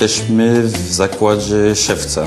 Jesteśmy w zakładzie szewca.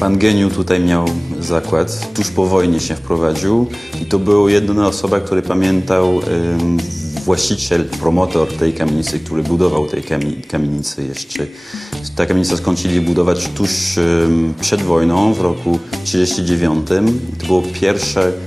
Pan Geniu tutaj miał zakład, tuż po wojnie się wprowadził i to była jedyna osoba, który pamiętał ym, właściciel, promotor tej kamienicy, który budował tej kami kamienicy jeszcze. Ta kamienica skończyli budować tuż ym, przed wojną, w roku 1939. To był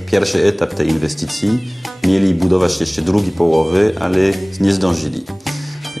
pierwszy etap tej inwestycji. Mieli budować jeszcze drugi połowy, ale nie zdążyli.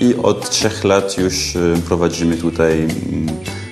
I od trzech lat już y, prowadzimy tutaj mm,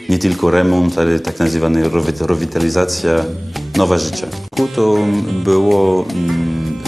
nie tylko remont, ale tak nazywany rewi- rewitalizacja, nowe życie. To było mm,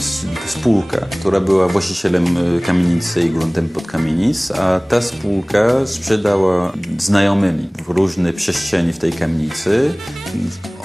spółka, która była właścicielem y, kamienicy i gruntem pod kamienic, a ta spółka sprzedała znajomymi w różne przestrzeni w tej kamienicy.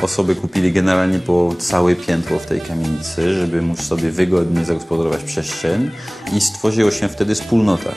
Osoby kupili generalnie po całe piętro w tej kamienicy, żeby móc sobie wygodnie zagospodarować przestrzeń i stworzyło się wtedy wspólnota.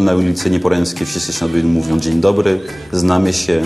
Na ulicy Nieporęskiej wszyscy się mówią dzień dobry, znamy się,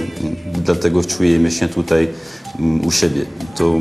dlatego czujemy się tutaj m, u siebie. To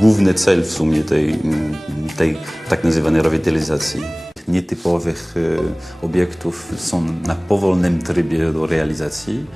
główny cel w sumie tej, m, tej tak nazywanej rewitalizacji. Nietypowych e, obiektów są na powolnym trybie do realizacji.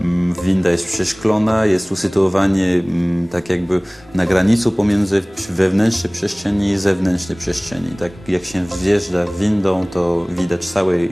Mm, Winda jest przeszklona, jest usytuowanie mm, tak jakby na granicu pomiędzy wewnętrznej przestrzeni i zewnętrznej przestrzeni. Tak jak się wjeżdża windą, to widać całe y,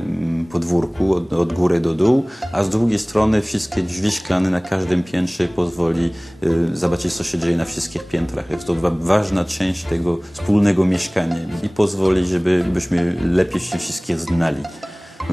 mm, podwórku od, od góry do dół, a z drugiej strony wszystkie drzwi szklane na każdym piętrze pozwoli y, zobaczyć, co się dzieje na wszystkich piętrach. Jest to wa- ważna część tego wspólnego mieszkania i pozwoli, żebyśmy lepiej się wszystkich znali.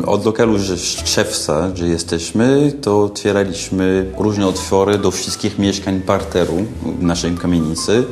Od lokalu Szczewca, gdzie jesteśmy, to otwieraliśmy różne otwory do wszystkich mieszkań parteru w naszej kamienicy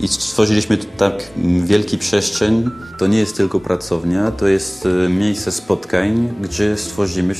i stworzyliśmy tak wielki przestrzeń. To nie jest tylko pracownia, to jest e, miejsce spotkań, gdzie stworzymy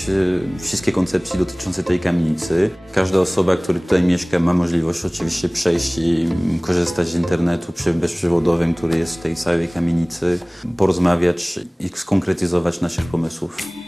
wszystkie koncepcje dotyczące tej kamienicy. Każda osoba, która tutaj mieszka, ma możliwość oczywiście przejść i korzystać z internetu bezprzewodowym, który jest w tej całej kamienicy, porozmawiać i skonkretyzować naszych pomysłów.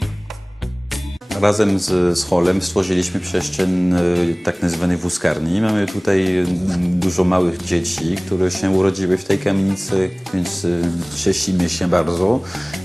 Razem z, z Holem stworzyliśmy przestrzeń e, tak nazywanej wózkarni. Mamy tutaj mm, dużo małych dzieci, które się urodziły w tej kamienicy, więc cieszymy się bardzo.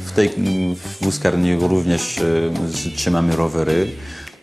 W tej mm, wózkarni również z- trzymamy rowery.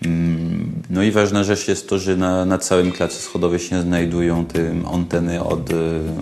Mm, No i ważna rzecz jest to, że na, na całym klatce schodowej się znajdują te anteny od, e,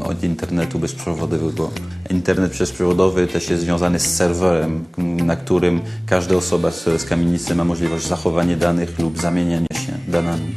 od internetu bezprzewodowego. Internet bezprzewodowy też jest związany z serwerem, na którym każda osoba z, z kamienicy ma możliwość zachowania danych lub zamieniania się danami.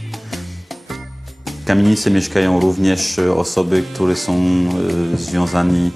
W kamienicy mieszkają również e, osoby, które są e, związani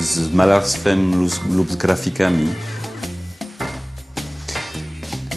z malarstwem lub, lub z grafikami.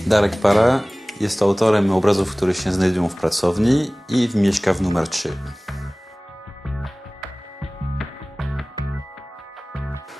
Darek Para jest autorem obrazów, które się znajdują w pracowni i w numer 3.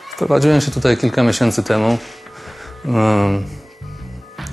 Wprowadziłem się tutaj kilka miesięcy temu.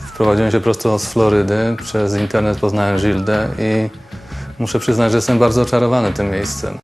Wprowadziłem się prosto z Florydy. Przez internet poznałem Gildę i muszę przyznać, że jestem bardzo oczarowany tym miejscem.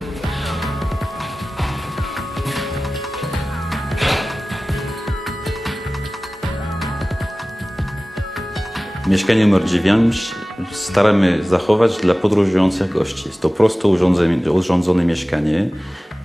Mieszkanie numer 9 staramy zachować dla podróżujących gości. Jest to prosto urządzone, urządzone mieszkanie.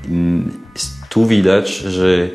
Mm, Tu widać, że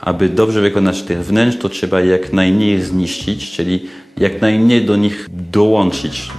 aby dobrze wykonać tych wnętrz, to trzeba jak najmniej zniszczyć, czyli jak najmniej do nich dołączyć.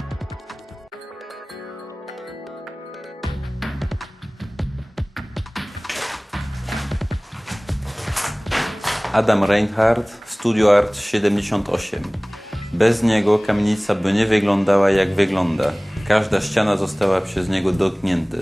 Adam Reinhardt, Studio Art 78. Bez niego kamienica by nie wyglądała jak wygląda. Każda ściana została przez niego dotknięta.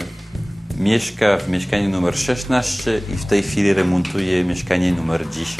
Mieszka w mieszkaniu numer 16 i w tej chwili remontuje mieszkanie numer 10.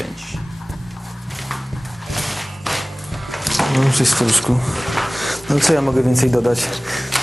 No, cześć. No co ja mogę więcej dodać?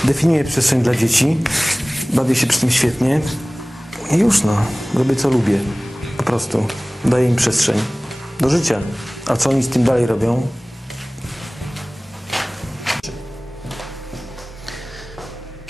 Definiuję przestrzeń dla dzieci, bawię się przy tym świetnie i już no, robię co lubię. Po prostu daję im przestrzeń do życia. A co oni z tym dalej robią?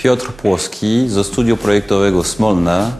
Piotr Płoski ze studiu projektowego Smolna.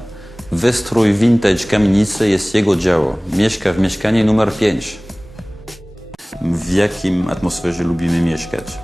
Wystrój vintage kamienicy jest jego dzieło. Mieszka w mieszkaniu numer 5. W jakim atmosferze lubimy mieszkać?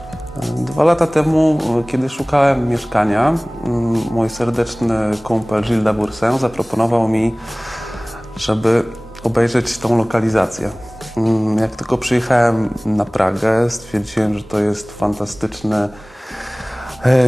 Dwa lata temu, kiedy szukałem mieszkania, mm, mój serdeczny kumpel Gilda Boursin zaproponował mi, żeby obejrzeć tą lokalizację. Mm, Jak tylko przyjechałem na Pragę, stwierdziłem, że to jest fantastyczne e,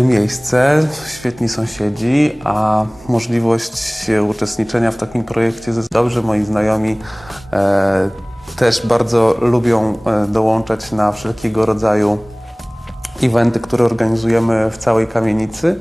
miejsce, świetni sąsiedzi, a możliwość uczestniczenia w takim projekcie jest dobrze. Moi znajomi e, też bardzo lubią e, dołączać na wszelkiego rodzaju eventy, które organizujemy w całej kamienicy.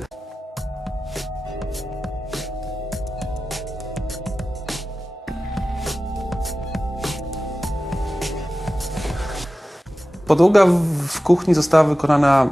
Podłoga w- kuchni została wykonana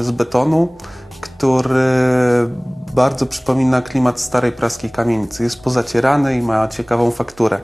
y, z betonu, który bardzo przypomina klimat starej praskiej kamienicy. Jest pozacierany i ma ciekawą fakturę.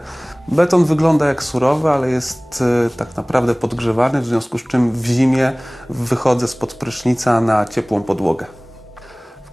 Beton wygląda jak surowy, ale jest y, tak naprawdę podgrzewany, w związku z czym w zimie wychodzę spod prysznica na ciepłą podłogę.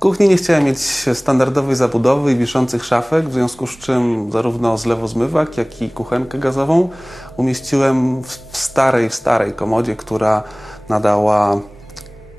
Kuchni nie chciałem mieć standardowej zabudowy i wiszących szafek, w związku z czym zarówno zlewozmywak, jak i kuchenkę gazową umieściłem w starej, w starej komodzie, która nadała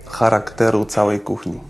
charakteru całej kuchni.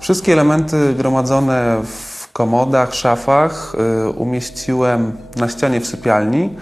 Wszystkie elementy gromadzone w komodach, szafach y, umieściłem na ścianie w sypialni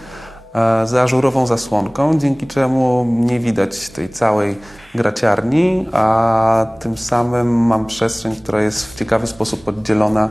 za ażurową zasłonką, dzięki czemu nie widać tej całej graciarni, a tym samym mam przestrzeń, która jest w ciekawy sposób oddzielona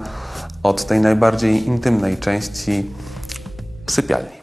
od tej najbardziej intymnej części sypialni.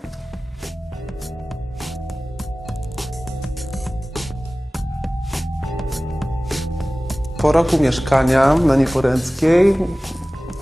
Po roku mieszkania na Nieporęckiej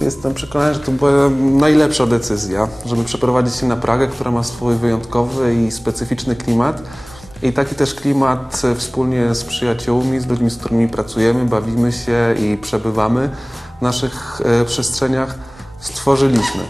jestem przekonany, że to była najlepsza decyzja, żeby przeprowadzić się na Pragę, która ma swój wyjątkowy i specyficzny klimat. I taki też klimat wspólnie z przyjaciółmi, z ludźmi, z którymi pracujemy, bawimy się i przebywamy w naszych e, przestrzeniach stworzyliśmy.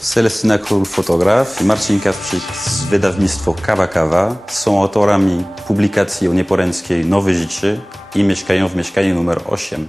Celestyna Król fotograf i Marcin Kasprzyk z wydawnictwa Kawa Kawa są autorami publikacji o Nieporęckiej Nowe Życie i mieszkają w mieszkaniu numer 8.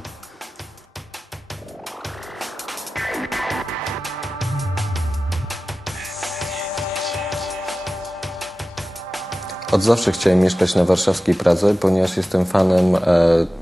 Od zawsze chciałem mieszkać na warszawskiej Pradze, ponieważ jestem fanem e,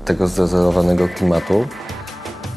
tego zrezerwowanego klimatu.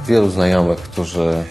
Wielu znajomych, którzy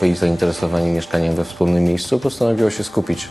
byli zainteresowani mieszkaniem we wspólnym miejscu, postanowiło się skupić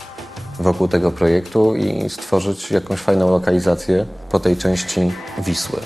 wokół tego projektu i stworzyć jakąś fajną lokalizację po tej części Wisły.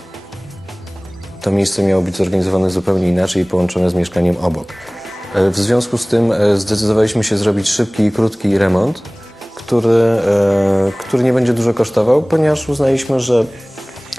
To miejsce miało być zorganizowane zupełnie inaczej i połączone z mieszkaniem obok. E, W związku z tym e, zdecydowaliśmy się zrobić szybki i krótki remont, który, e, który nie będzie dużo kosztował, ponieważ uznaliśmy, że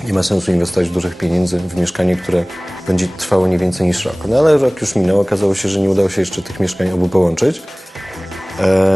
nie ma sensu inwestować dużych pieniędzy w mieszkanie, które będzie trwało nie więcej niż rok. No ale rok już minął, okazało się, że nie udało się jeszcze tych mieszkań obu połączyć. E,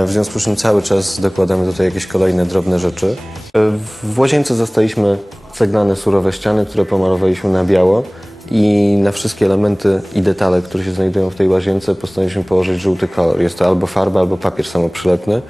W związku z czym cały czas dokładamy tutaj jakieś kolejne drobne rzeczy. E, W łazience zostaliśmy ceglane surowe ściany, które pomalowaliśmy na biało i na wszystkie elementy i detale, które się znajdują w tej łazience postanowiliśmy położyć żółty kolor. Jest to albo farba, albo papier samoprzylepny,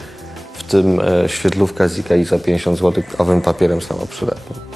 w tym e, świetlówka z Ikei za 50 zł owym papierem samoprzylepnym.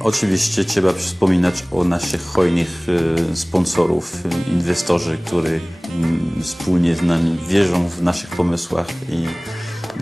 Oczywiście trzeba wspominać o naszych hojnych e, sponsorów, inwestorzy, którzy mm, wspólnie z nami wierzą w naszych pomysłach i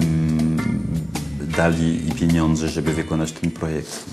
mm, dali i pieniądze, żeby wykonać ten projekt.